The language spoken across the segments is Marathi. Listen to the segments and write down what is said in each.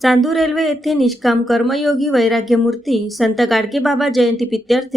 चांदूर रेल्वे येथे निष्काम कर्मयोगी वैराग्य मूर्ती संत गाडगेबाबा जयंती प्रित्यर्थ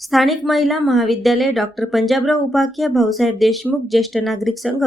स्थानिक महिला महाविद्यालय डॉक्टर पंजाबराव उपाख्य भाऊसाहेब देशमुख ज्येष्ठ नागरिक संघ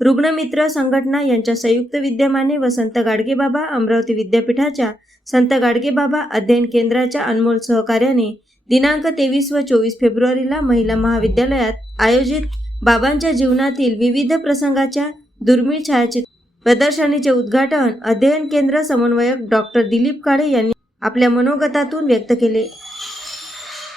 रुग्णमित्र संघटना यांच्या संयुक्त विद्यमाने व संत गाडगेबाबा अमरावती विद्यापीठाच्या संत गाडगेबाबा अध्ययन केंद्राच्या अनमोल सहकार्याने दिनांक तेवीस व चोवीस फेब्रुवारीला महिला महाविद्यालयात आयोजित बाबांच्या जीवनातील विविध प्रसंगाच्या दुर्मिळ छायाचित्र प्रदर्शनीचे उद्घाटन अध्ययन केंद्र समन्वयक डॉक्टर दिलीप काळे यांनी आपल्या मनोगतातून व्यक्त केले.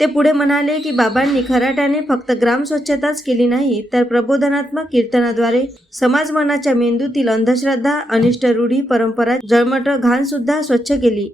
ते पुढे म्हणाले की बाबांनी खराट्याने फक्त ग्राम स्वच्छताच केली नाही तर प्रबोधनात्मक कीर्तनाद्वारे समाज मनाच्या मेंदूतील अंधश्रद्धा अनिष्ट रूढी परंपरा जळमट घाणसुद्धा स्वच्छ केली.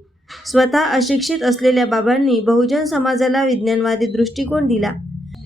स्वतः अशिक्षित असलेल्या बाबांनी बहुजन समाजाला विज्ञानवादी दृष्टिकोन दिला.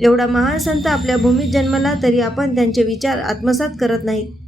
एवढा महान संत आपल्या भूमीत जन्मला तरी आपण त्यांचे विचार आत्मसात करत नाहीत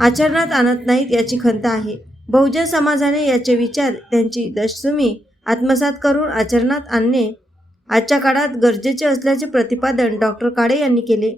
आचरणात आणत नाहीत याची खंत आहे. बहुजन समाजाने याचे विचार त्यांची दशसुमी आत्मसात करून आचरणात आणणे आजच्या काळात गरजेचे असल्याचे प्रतिपादन डॉक्टर काळे यांनी केले.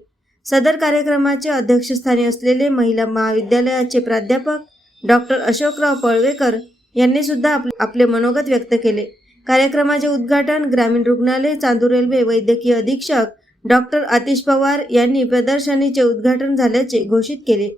सदर कार्यक्रमाचे अध्यक्षस्थानी असलेले महिला महाविद्यालयाचे प्राध्यापक डॉक्टर अशोकराव पळवेकर यांनी सुद्धा आपले आपले मनोगत व्यक्त केले. कार्यक्रमाचे उद्घाटन ग्रामीण रुग्णालय चांदूर रेल्वे वैद्यकीय अधीक्षक डॉक्टर आतिश पवार यांनी प्रदर्शनीचे उद्घाटन झाल्याचे घोषित केले.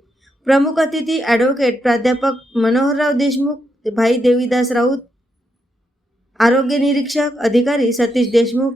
प्रमुख अतिथी ॲडव्होकेट प्राध्यापक मनोहरराव देशमुख भाई देवीदास राऊत आरोग्य निरीक्षक अधिकारी सतीश देशमुख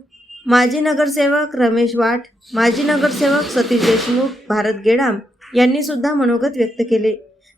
माजी नगरसेवक रमेश वाट माजी नगरसेवक सतीश देशमुख भारत गेडाम यांनी सुद्धा मनोगत व्यक्त केले.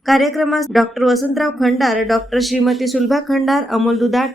कार्यक्रमास डॉक्टर वसंतराव खंडार डॉक्टर श्रीमती सुलभा खंडार अमोल दुधाट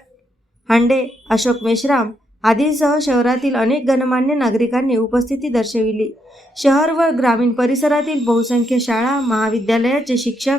हांडे अशोक मेश्राम आदींसह शहरातील अनेक गणमान्य नागरिकांनी उपस्थिती दर्शविली. शहर व ग्रामीण परिसरातील बहुसंख्य शाळा महाविद्यालयाचे शिक्षक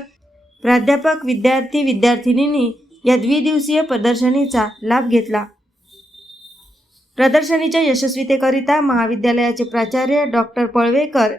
प्राध्यापक विद्यार्थी विद्यार्थिनींनी या द्विदिवसीय प्रदर्शनीचा लाभ घेतला. प्रदर्शनीच्या यशस्वीतेकरिता महाविद्यालयाचे प्राचार्य डॉक्टर पळवेकर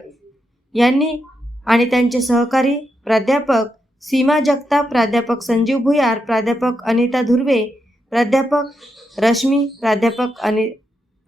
यांनी आणि त्यांचे सहकारी प्राध्यापक सीमा जगताप प्राध्यापक संजीव भुयार प्राध्यापक अनिता धुर्वे प्राध्यापक रश्मी प्राध्यापक अनि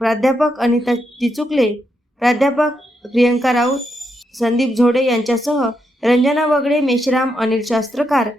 प्राध्यापक अनिता तिचुकले प्राध्यापक प्रियंका राऊत संदीप झोडे यांच्यासह रंजना वगडे मेश्राम अनिल शास्त्रकार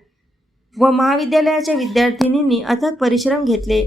व महाविद्यालयाच्या विद्यार्थिनींनी अथक परिश्रम घेतले.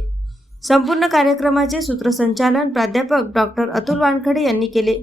संपूर्ण कार्यक्रमाचे सूत्रसंचालन प्राध्यापक डॉक्टर अतुल वानखडे यांनी केले.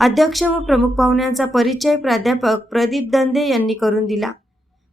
अध्यक्ष व प्रमुख पाहुण्यांचा परिचय प्राध्यापक प्रदीप दंदे यांनी करून दिला.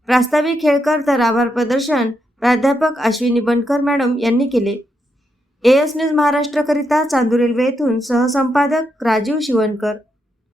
प्रास्ताविक खेळकर तर आभार प्रदर्शन प्राध्यापक अश्विनी बनकर मॅडम यांनी केले. एएस न्यूज महाराष्ट्रकरिता चांदूर रेल्वे येथून सहसंपादक राजीव शिवणकर